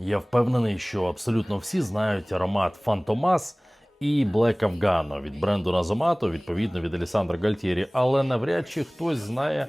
Я впевнений, що абсолютно всі знають аромат Фантомас і Black Afgano від бренду Назомато, відповідно від Алісандра Гальтєрі, але навряд чи хтось знає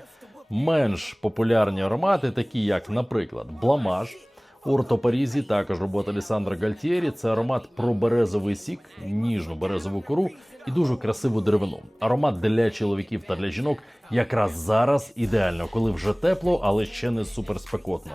менш популярні аромати, такі як, наприклад, Бламаж. Орто Парізі, також робота Алісандра Гальтєрі. Це аромат про березовий сік, ніжну березову кору і дуже красиву деревину. Аромат для чоловіків та для жінок якраз зараз ідеально, коли вже тепло, але ще не суперспекотно.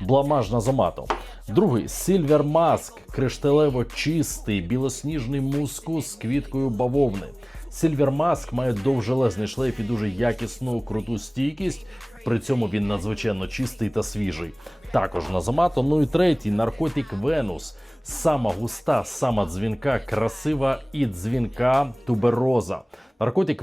Бламаж на зомато. Другий Сильвер Маск, кришталево чистий, білосніжний мускус з квіткою бавовни. Сильвер Маск має довжелезний шлейф і дуже якісну круту стійкість. При цьому він надзвичайно чистий та свіжий. Також на. Ну і третій наркотик Венус. Сама густа, сама дзвінка, красива і дзвінка тубероза. Наркотик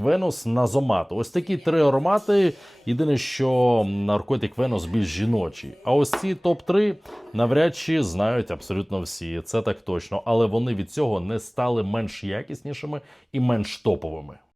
Венус на зомато. Ось такі три аромати. Єдине, що наркотик Венус більш жіночий. А ось ці топ-3 навряд чи знають абсолютно всі. Це так точно. Але вони від цього не стали менш якіснішими і менш топовими.